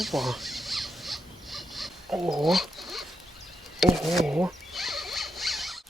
Опа. Ого. Ого.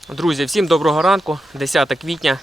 Друзі, всім доброго ранку. 10 квітня.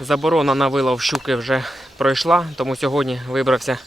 Заборона на вилов щуки вже пройшла, тому сьогодні вибрався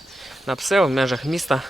на псе в межах міста.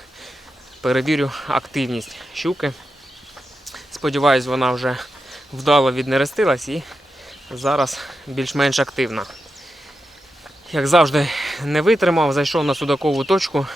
Перевірю активність щуки. Сподіваюсь, вона вже вдало віднерестилась і зараз більш-менш активна. Як завжди, не витримав, зайшов на судакову точку,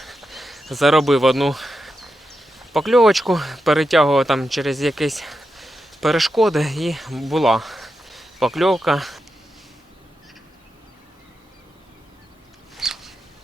заробив одну покльовочку, перетягував там через якісь перешкоди і була покльовка.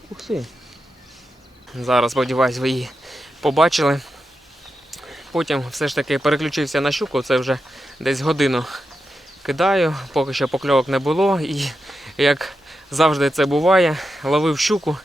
Ух ти. Зараз, сподіваюсь, ви її побачили. Потім все ж таки переключився на щуку, це вже десь годину кидаю, поки що покльовок не було. І як завжди це буває, ловив щуку,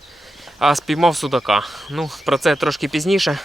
а спіймав судака. Ну, про це трошки пізніше.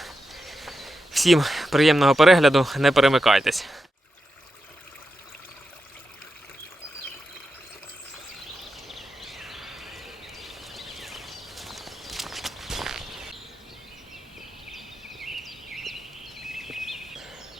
Всім приємного перегляду, не перемикайтесь.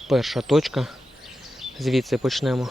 Перша точка. Звідси почнемо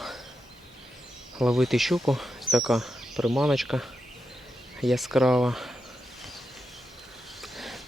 ловити щуку. Така приманочка яскрава.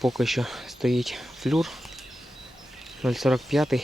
Поки що стоїть флюр 0,45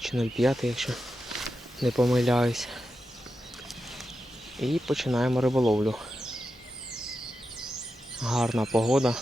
чи 0,5, якщо не помиляюсь. І починаємо риболовлю. Гарна погода.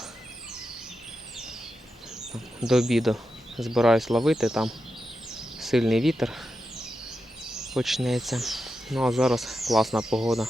До обіду збираюсь ловити, там сильний вітер почнеться. Ну а зараз класна погода.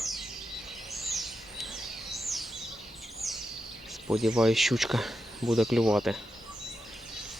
Сподіваюсь, щучка буде клювати.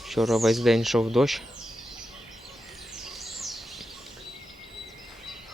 Вчора весь день йшов дощ.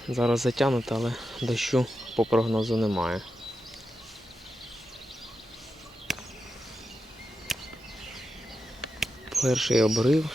Зараз затягнуто, але дощу по прогнозу немає. Перший обрив.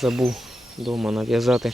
Забув вдома нав'язати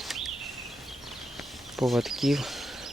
поводків.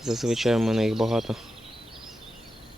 Зазвичай в мене їх багато.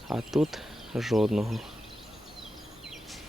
А тут жодного.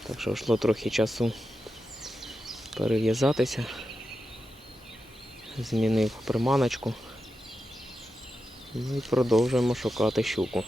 Так що йшло трохи часу перев'язатися. Змінив приманочку. Ну і продовжуємо шукати щуку.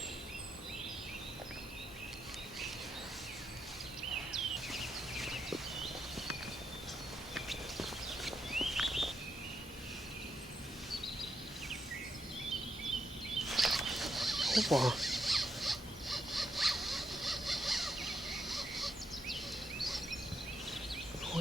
Опа.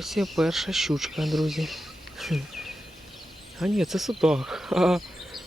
Ось і перша щучка, друзі. Хм. А ні, це судак. А,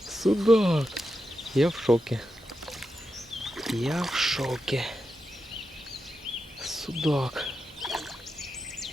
судак. Я в шокі. Я в шокі. Судак.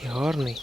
І гарний.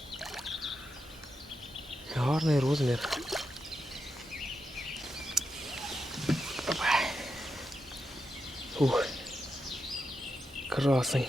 Гарний розмір. Опа. Ух. Красень.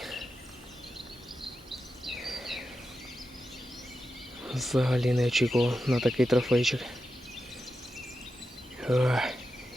Взагалі не очікував на такий трофейчик.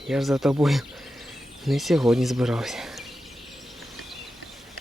Я ж за тобою не сьогодні збирався.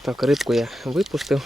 Так, рибку я випустив.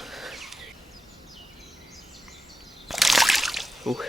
Ух.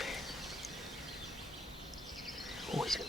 Ось він.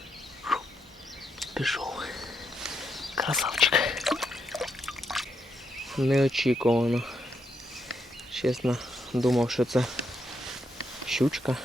Пішов. Красавчик. Неочікувано. Чесно, думав, що це щучка.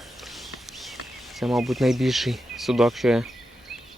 Це, мабуть, найбільший судак, що я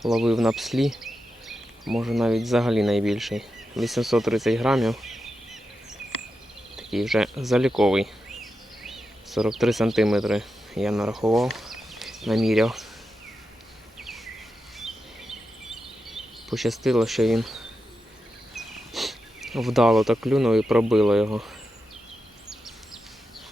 ловив на пслі. Може навіть взагалі найбільший. 830 грамів. Такий вже заліковий. 43 сантиметри я нарахував, наміряв. Пощастило, що він вдало так клюнув і пробило його.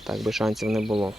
Так би шансів не було.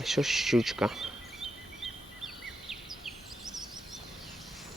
А що щучка?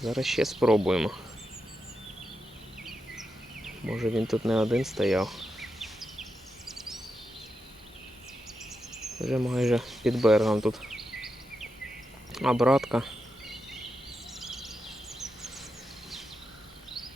Зараз ще спробуємо. Може він тут не один стояв. Вже майже під берегом тут. Обратка.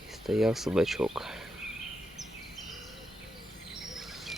І стояв судачок.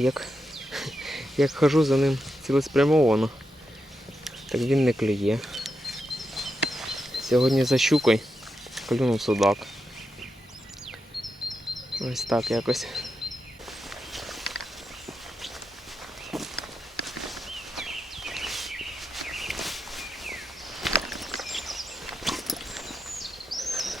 як, як хожу за ним цілеспрямовано. Так він не клює. Сьогодні за щукою клюнув судак. Ось так якось.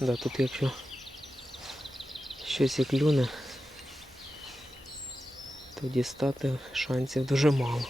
Да, тут якщо щось і клюне, то дістати шансів дуже мало.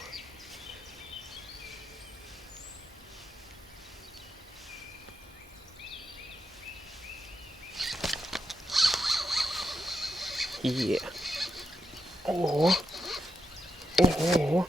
Є. Ого. Ого.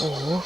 Ого.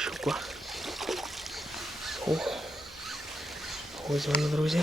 Щука. Ось вона, друзі.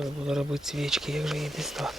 Зараз буду робити свічки, як же її дістати.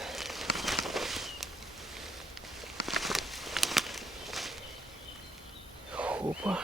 Хопа.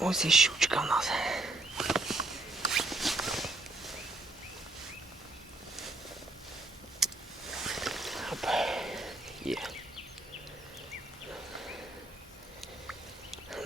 Ось і щучка в нас.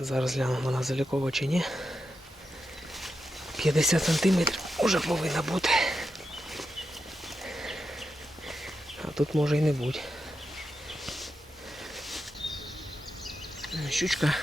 Зараз гляну, вона залікова чи ні. 50 сантиметрів уже повинна бути. А тут може і не бути. Щучка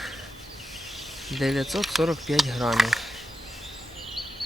945 грамів.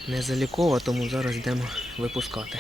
Не залікова, тому зараз йдемо випускати.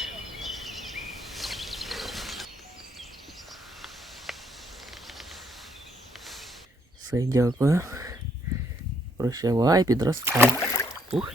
Все, дякую. Прощавай, підростай. Ух.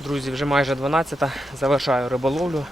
Друзі, вже майже 12 -та. завершаю риболовлю.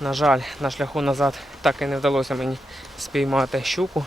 На жаль, на шляху назад так і не вдалося мені спіймати щуку.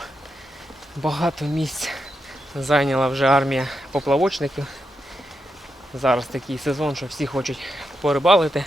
Багато місць зайняла вже армія поплавочників. Зараз такий сезон, що всі хочуть порибалити.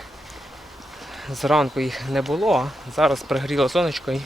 Зранку їх не було, а зараз пригріло сонечко і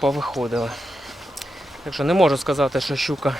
повиходили. Так що не можу сказати, що щука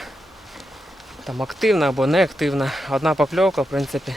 там активна або не активна. Одна покльовка, в принципі,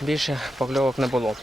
більше покльовок не було.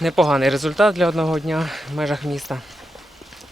Непоганий результат для одного дня в межах міста.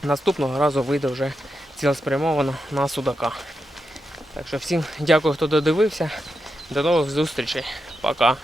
Наступного разу вийде вже цілеспрямовано на судака. Так що всім дякую, хто додивився. До нових зустрічей. Пока.